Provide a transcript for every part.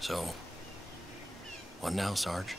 So, what now, Sarge?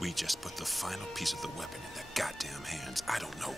We just put the final piece of the weapon in their goddamn hands. I don't know.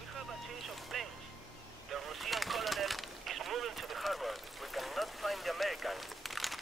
We have a change of plans. The Russian colonel is moving to the harbor. We cannot find the Americans.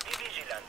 Be vigilant.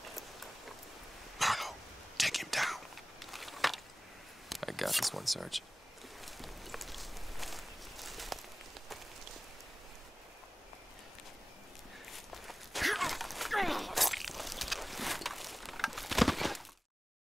Marlowe, take him down. I got this one, Sarge.